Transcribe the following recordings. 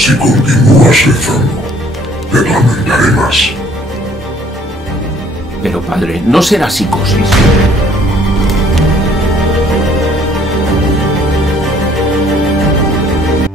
Si continúas rezando, te atormentaré más. Pero padre, no será psicosis.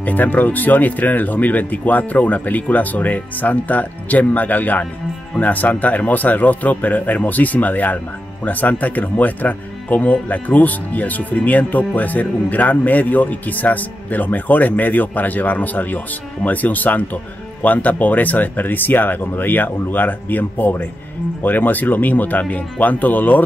Está en producción y estrena en el 2024 una película sobre Santa Gemma Galgani, una santa hermosa de rostro pero hermosísima de alma, una santa que nos muestra cómo la cruz y el sufrimiento puede ser un gran medio y quizás de los mejores medios para llevarnos a Dios. Como decía un santo, cuánta pobreza desperdiciada cuando veía un lugar bien pobre. Podríamos decir lo mismo también, cuánto dolor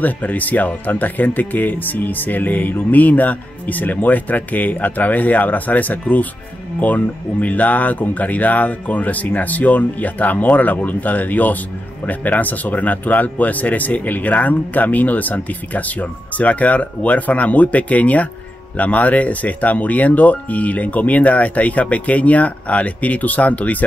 desperdiciado, tanta gente que si se le ilumina y se le muestra que a través de abrazar esa cruz con humildad, con caridad, con resignación y hasta amor a la voluntad de Dios, con esperanza sobrenatural, puede ser ese el gran camino de santificación. Se va a quedar huérfana muy pequeña, la madre se está muriendo y le encomienda a esta hija pequeña al Espíritu Santo, dice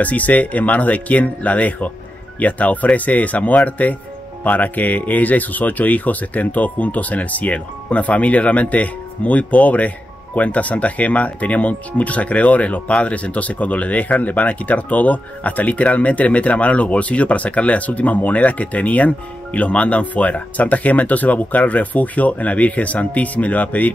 así sé en manos de quien la dejo, y hasta ofrece esa muerte para que ella y sus ocho hijos estén todos juntos en el cielo. Una familia realmente muy pobre, cuenta Santa Gema, teníamos muchos acreedores, los padres, entonces cuando le dejan, le van a quitar todo, hasta literalmente le meten la mano en los bolsillos para sacarle las últimas monedas que tenían y los mandan fuera. Santa Gema entonces va a buscar refugio en la Virgen Santísima y le va a pedir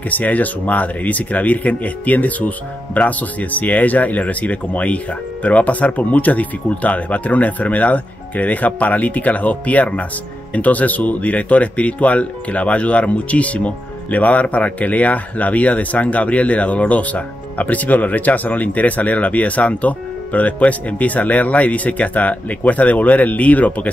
que sea ella su madre. Dice que la Virgen extiende sus brazos hacia ella y le recibe como hija. Pero va a pasar por muchas dificultades, va a tener una enfermedad que le deja paralítica las dos piernas. Entonces su director espiritual, que la va a ayudar muchísimo, le va a dar para que lea la vida de San Gabriel de la Dolorosa. Al principio lo rechaza, no le interesa leer la vida de santo, pero después empieza a leerla y dice que hasta le cuesta devolver el libro porque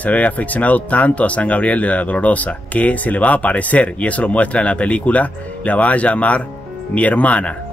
se ve afeccionado tanto a San Gabriel de la Dolorosa, que se le va a aparecer, y eso lo muestra en la película, la va a llamar mi hermana.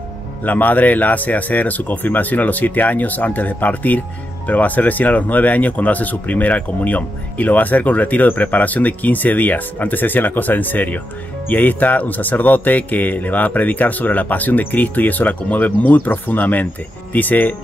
La madre la hace hacer su confirmación a los 7 años antes de partir, pero va a ser recién a los 9 años cuando hace su primera comunión. Y lo va a hacer con retiro de preparación de 15 días, antes se hacían las cosas en serio. Y ahí está un sacerdote que le va a predicar sobre la pasión de Cristo y eso la conmueve muy profundamente. Dice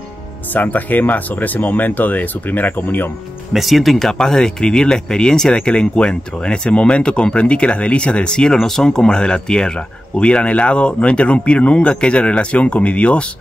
Santa Gema sobre ese momento de su primera comunión. Me siento incapaz de describir la experiencia de aquel encuentro. En ese momento comprendí que las delicias del cielo no son como las de la tierra. Hubiera anhelado no interrumpir nunca aquella relación con mi Dios.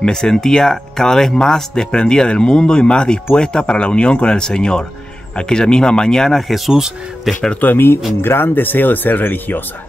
Me sentía cada vez más desprendida del mundo y más dispuesta para la unión con el Señor. Aquella misma mañana Jesús despertó en mí un gran deseo de ser religiosa.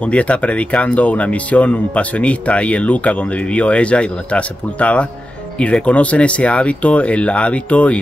Un día está predicando una misión un pasionista ahí en Luca donde vivió ella y donde estaba sepultada y reconocen ese hábito, el hábito y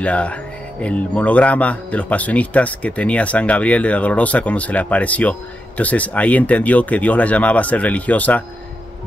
el monograma de los pasionistas que tenía San Gabriel de la Dolorosa cuando se le apareció. Entonces ahí entendió que Dios la llamaba a ser religiosa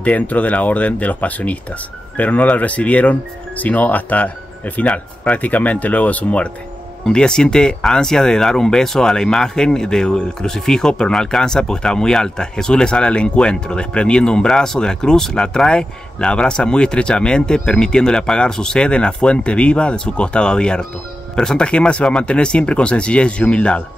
dentro de la orden de los pasionistas. Pero no la recibieron sino hasta el final, prácticamente luego de su muerte. Un día siente ansia de dar un beso a la imagen del crucifijo, pero no alcanza porque está muy alta. Jesús le sale al encuentro, desprendiendo un brazo de la cruz, la trae, la abraza muy estrechamente, permitiéndole apagar su sed en la fuente viva de su costado abierto. Pero Santa Gema se va a mantener siempre con sencillez y humildad.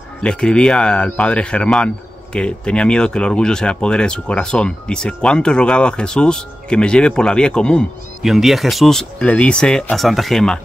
Le escribía al padre Germán, que tenía miedo que el orgullo se apodere de su corazón. Dice, ¿cuánto he rogado a Jesús que me lleve por la vía común? Y un día Jesús le dice a Santa Gema,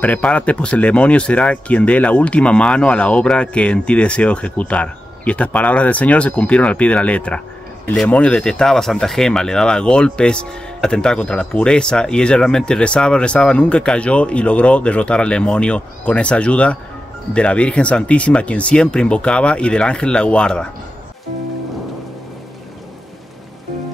Prepárate, pues el demonio será quien dé la última mano a la obra que en ti deseo ejecutar. Y estas palabras del Señor se cumplieron al pie de la letra. El demonio detestaba a Santa Gema, le daba golpes, atentaba contra la pureza y ella realmente rezaba, rezaba, nunca cayó y logró derrotar al demonio con esa ayuda de la Virgen Santísima, quien siempre invocaba, y del ángel la guarda.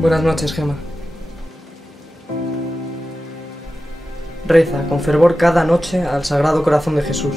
Buenas noches, Gema. Reza con fervor cada noche al Sagrado Corazón de Jesús.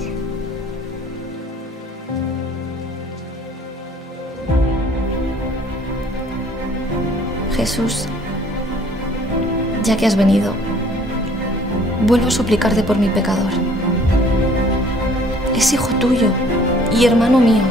Jesús, ya que has venido, vuelvo a suplicarte por mi pecador. Es hijo tuyo y hermano mío.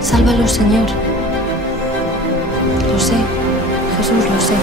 Sálvalo, Señor. Lo sé, Jesús, lo sé.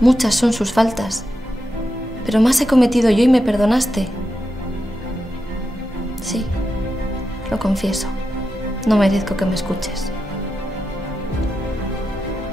Muchas son sus faltas pero más he cometido yo y me perdonaste. Sí, lo confieso. No merezco que me escuches.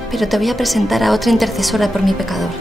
Pero te voy a presentar a otra intercesora por mi pecador.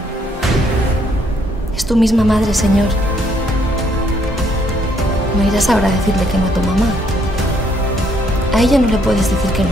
Es tu misma madre, Señor. No irás ahora a decirle que no a tu mamá. A ella no le puedes decir que no.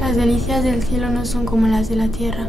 Las delicias del cielo no son como las de la tierra.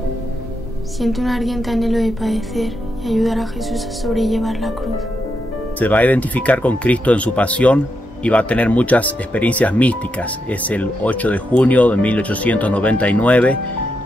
Siento un ardiente anhelo de padecer y ayudar a Jesús a sobrellevar la cruz. Se va a identificar con Cristo en su pasión, y va a tener muchas experiencias místicas. Es el 8 de junio de 1899,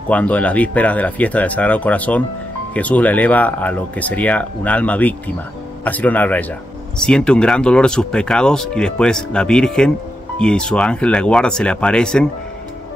cuando en las vísperas de la fiesta del Sagrado Corazón, Jesús la eleva a lo que sería un alma víctima. Así lo narra ella. Siente un gran dolor de sus pecados y después la Virgen y su ángel la guarda se le aparecen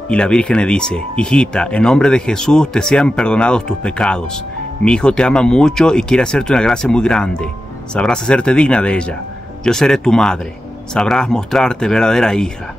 y la Virgen le dice, Hijita, en nombre de Jesús te sean perdonados tus pecados. Mi hijo te ama mucho y quiere hacerte una gracia muy grande. Sabrás hacerte digna de ella. Yo seré tu madre. Sabrás mostrarte verdadera hija.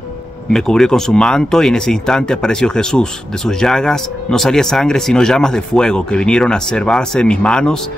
Me cubrió con su manto y en ese instante apareció Jesús. De sus llagas no salía sangre sino llamas de fuego que vinieron a cervarse en mis manos,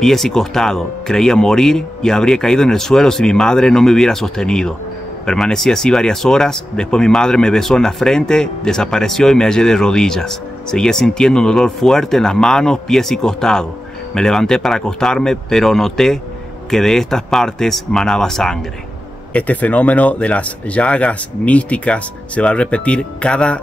pies y costado. Creía morir y habría caído en el suelo si mi madre no me hubiera sostenido. Permanecí así varias horas, después mi madre me besó en la frente, desapareció y me hallé de rodillas. Seguía sintiendo un dolor fuerte en las manos, pies y costado. Me levanté para acostarme, pero noté que de estas partes manaba sangre. Este fenómeno de las llagas místicas se va a repetir cada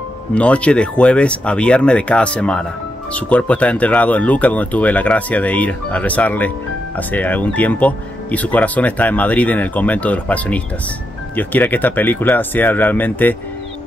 noche de jueves a viernes de cada semana. Su cuerpo está enterrado en Lucas, donde tuve la gracia de ir a rezarle hace algún tiempo, y su corazón está en Madrid, en el convento de los pasionistas. Dios quiera que esta película sea realmente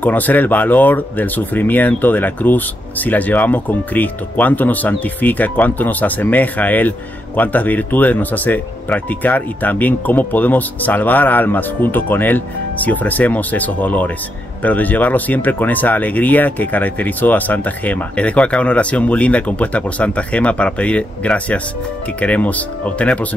conocer el valor del sufrimiento de la cruz si la llevamos con Cristo, cuánto nos santifica, cuánto nos asemeja a Él, cuántas virtudes nos hace practicar y también cómo podemos salvar almas junto con Él si ofrecemos esos dolores pero de llevarlo siempre con esa alegría que caracterizó a Santa Gema. Les dejo acá una oración muy linda compuesta por Santa Gema para pedir gracias que queremos obtener por su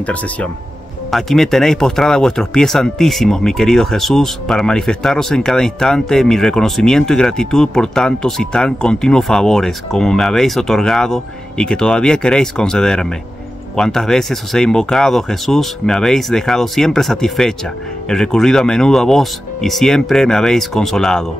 intercesión. Aquí me tenéis postrada a vuestros pies santísimos, mi querido Jesús, para manifestaros en cada instante mi reconocimiento y gratitud por tantos y tan continuos favores como me habéis otorgado y que todavía queréis concederme. Cuántas veces os he invocado, Jesús, me habéis dejado siempre satisfecha, he recurrido a menudo a vos y siempre me habéis consolado.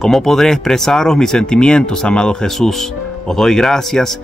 ¿Cómo podré expresaros mis sentimientos, amado Jesús? Os doy gracias,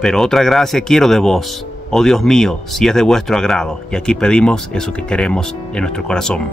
pero otra gracia quiero de vos Oh Dios mío, si es de vuestro agrado, y aquí pedimos eso que queremos en nuestro corazón.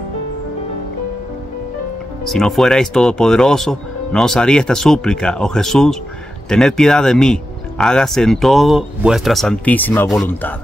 Si no fuerais todopoderoso, no os haría esta súplica, oh Jesús, tened piedad de mí, hágase en todo vuestra santísima voluntad.